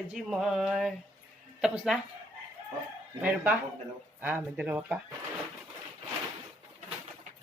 Kajimar. Tapos na? Meron pa? Ah, may dalawa pa.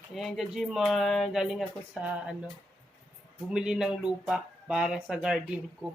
Ayan, Kajimar. Galing ako sa, ano, bumili ng lupa para sa garden ko.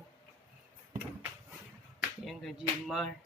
Ayan, Kajimar.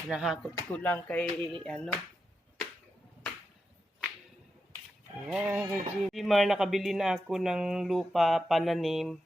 Pinahakot ko lang kay, ano, Ayan, Kajimar. Nakabili na ako ng lupa pananim.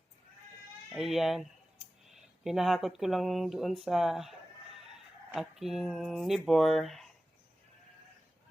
Ayan. Pinahakot ko lang doon sa aking neighbor.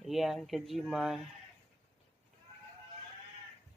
Ayan, Kajimar.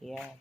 Ayan.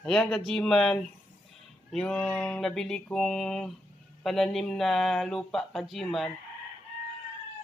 Ayan, Kajiman. Yung nabili kong pananim na lupa, Kajiman.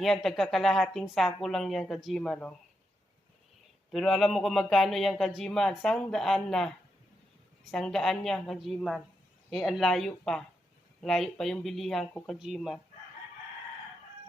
Yan, tagkakalahating sako lang yan, Kajiman, oh. Pero alam mo kung magkano yan, Kajiman? Isang daan na. Isang daan yan, Kajiman. Eh, ang layo pa. Layo pa yung bilihan ko, Kajiman.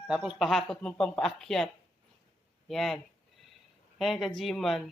Tapos, pahakot mo pang paakyat. Yan. Ayan, Kajiman.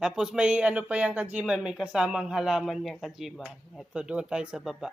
Tapos may ano pa yan kajiman, may kasamang halaman yan kajiman. Ito, doon tayo sa baba.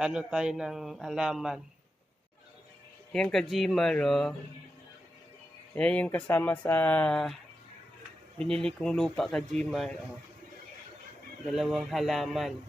Ano tayo ng halaman. Yan kajiman, oh. Yan yung kasama sa binili kong lupa kajiman, oh. Dalawang halaman.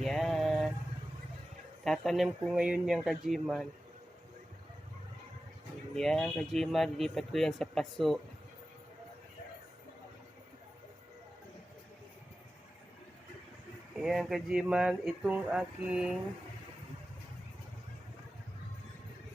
Yan. Tatanim ko ngayon yung kajiman. Yan, kajiman. Lipat ko yan sa paso. Ayan, Kajiman, itong aking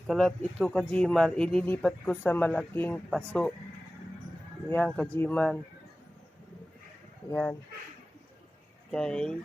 kalat ito, Kajiman, ililipat ko sa malaking paso. Ayan, Kajiman. Ayan. Okay.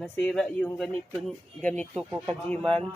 Nasira yung ganito, ganito ko, Kajiman.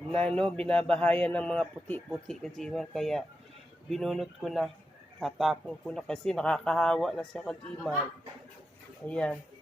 Na, no, binabahayan ng mga puti-puti, Kajiman. Kaya, binunot ko na. Tatapon ko na kasi nakakahawa na siya, Kajiman. Ayan.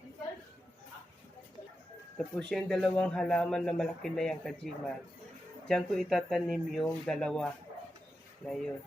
Tapos yung dalawang halaman na malaki na yan, kajiman. Diyan ko itatanim yung dalawa na yun.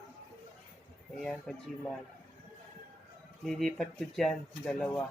Ayan, kajiman. Lilipat ko dyan, dalawa.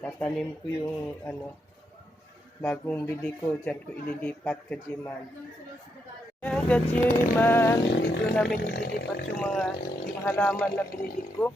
Tatanim ko yung ano, bagong bili ko, dyan ko ililipat, kajiman. Ayan, kajiman. Dito namin ililipat yung mga yung halaman na binili ko.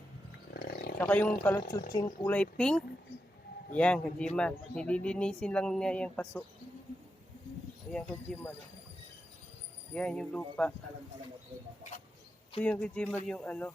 Saka yung kalutsutsing kulay pink. Yan, kajiman. Nililinisin lang niya yung paso. Ayan, kajiman. Yan, yung lupa. Ito yung kajiman yung ano.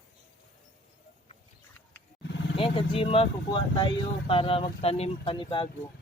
Ayan, kajiman. Kukuha tayo para magtanim panibago.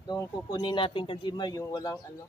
Itong kukunin natin kajiman yung walang ano.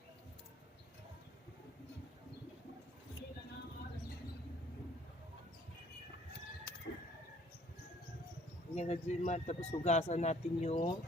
Yan kajiman. Tapos hugasan natin yung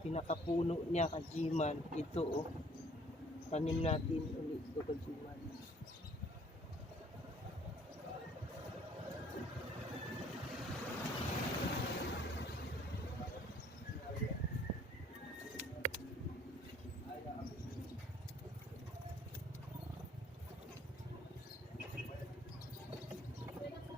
pinakapuno niya kajiman. Ito oh. Tanim natin ulit ito kajiman.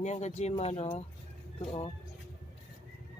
Yan kajiman oh. Ito oh.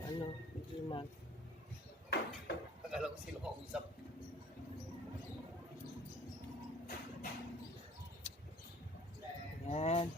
Ano, kajiman. Akala ko sino kausap. Yan.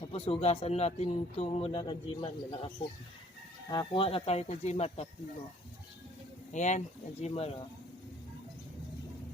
Tapos hugasan natin ito muna kajiman. Malaka po. Nakakuha na tayo kajiman. Tatlo. Ayan, kajiman oh.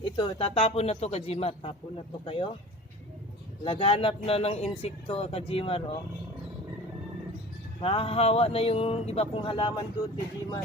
Ito, tatapon na to kajiman. Tapon na to kayo. Laganap na ng insekto kajiman oh. Nahahawa na yung iba kong halaman doon kajiman.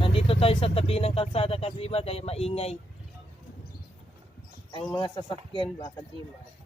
Nandito tayo sa tabi ng kalsada kajiman kaya maingay. Ang mga sasakyan ba kajiman.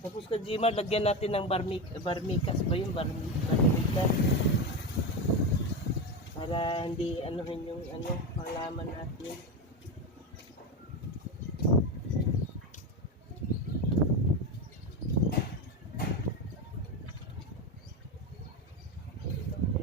Tapos ka Jima, lagyan natin ng barmik barmikas ba yun? Barmi barmikas. Para hindi anuhin yung ano, halaman natin.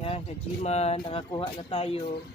Yan, Kajima, nakakuha na tayo.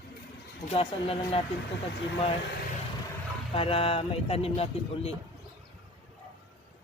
Hugasan na lang natin to Kajimar para maitanim natin uli.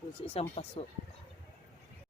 Yung sa isang paso.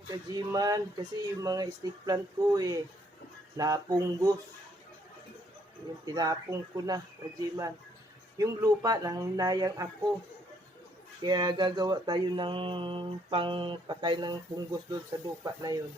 Kajiman, kasi yung mga stick plant ko eh, napunggos. Yung tinapong ko na, kajiman. Yung lupa, nanginayang ako. Kaya gagawa tayo ng pangpatay ng punggos doon sa lupa na yun.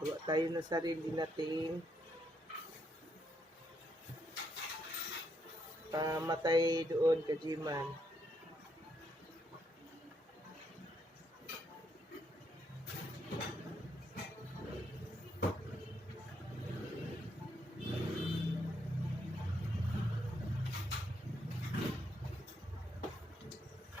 Gawa tayo ng sarili natin. Pamatay doon, kajiman.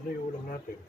Ano yung ulam natin?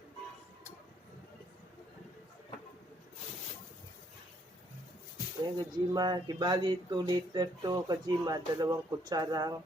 Ayan, Kajima. Kibali 2 liter to, Kajima. Dalawang kutsarang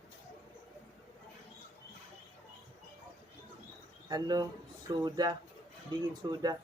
ano, soda. Bigin soda.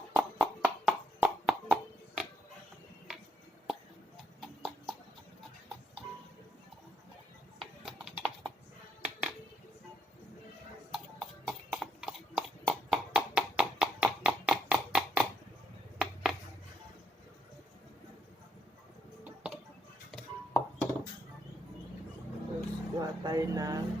Tapos, kuha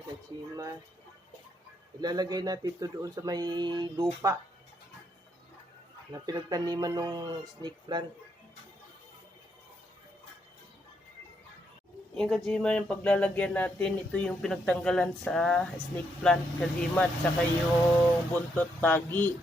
tayo ng Ayan, kachima. Ilalagay natin ito doon sa may lupa na pinagtaniman ng snake plant. Yung kajima, yung paglalagyan natin, ito yung pinagtanggalan sa snake plant kajima at saka yung buntot tagi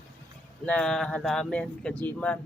na halaman kajiman.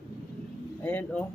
Ayan oh.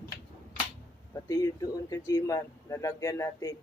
Pati yung doon kajiman, lalagyan natin.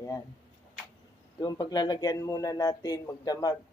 Ayan. Yung paglalagyan muna natin magdamag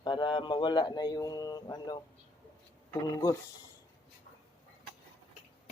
para mawala na yung ano punggos.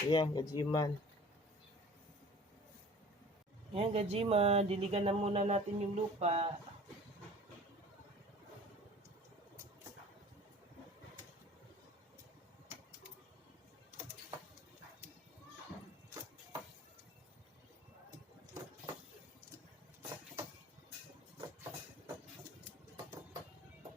Ayan, gajiman. Ayan, gajima. Diligan na muna natin yung lupa.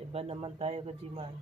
Iba naman tayo, gajiman.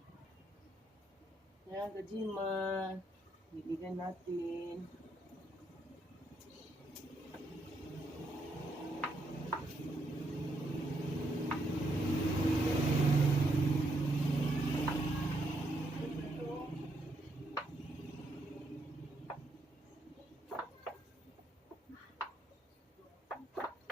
Ayan, gajiman. Diligan natin.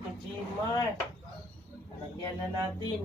Yan, kajimar. Lagyan na natin.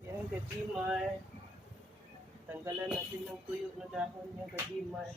Yan, kajimar. Tanggalan natin ng tuyo na dahon yung kajimar.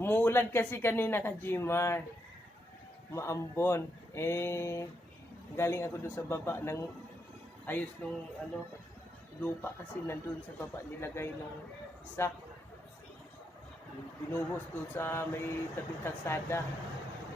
Umuulan kasi kanina kajimar. Maambon. Eh, galing ako doon sa baba ng ayos nung ano, lupa kasi nandun sa baba nilagay ng sak. Binuhos doon sa may tabing kalsada.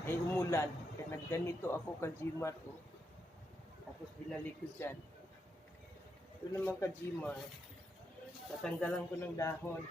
Eh, umulan. Kaya nagganito ako kajimar ko. Tapos binalik ko dyan. Ito naman kajimar. Tatanggalan ko ng dahon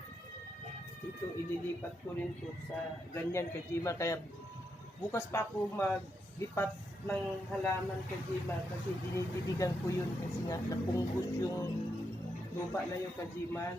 ito ililipat ko rin to sa ganyan kajima kaya bukas pa ako maglipat ng halaman kajima kasi dinididigan ko yun kasi nga napunggos yung lupa na yung kajiman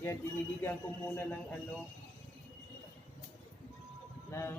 yan dinidigan ko muna ng ano ng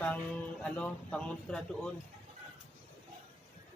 pang ano panguntra doon.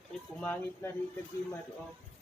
Eh pumangit na rin kajima doon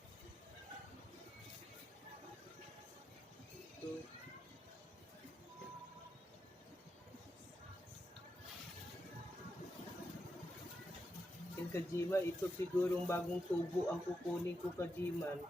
kajima, ito sigurong bagong tubo ang kukunin ko kajiman.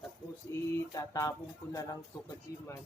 Tapos itatapon ko na lang to kajiman.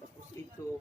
Tapos ito,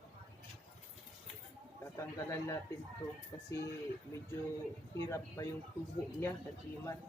tatanggalan natin to kasi medyo hirap pa yung tubo niya kajiman.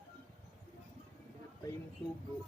Hirap pa yung tubo.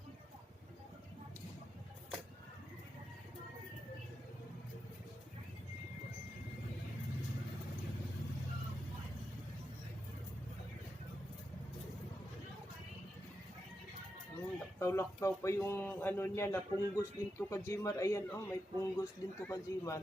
Laktaw-laktaw pa yung ano niya, napunggos din to kajimar. Ayan, oh, may punggos din to kajimar.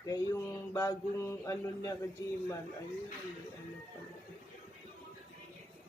Kaya yung bagong ano niya kajimar, ayun, ano pala.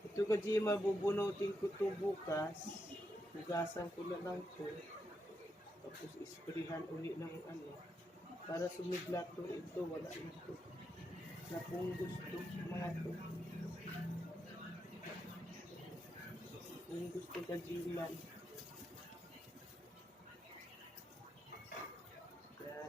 Ito kajimar, bubunutin ko to bukas. Hugasan ko na lang to. Tapos isprihan uli ng ano. Para sumigla to, ito, wala na to. Napunggos to, mga to. Kung gusto ka G-Man.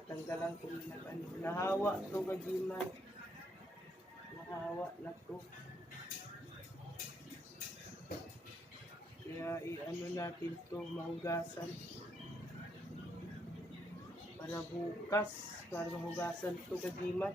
Tanggalan ko na ano. Nahawa to ka G-Man. Nahawa na to. Kaya i-ano natin to mahugasan. Para bukas, para mahugasan to ka G-Man.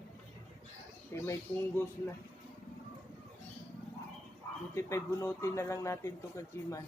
Kaya may punggos na. Buti pa bunutin na lang natin to kajiman.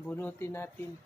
Bunutin natin.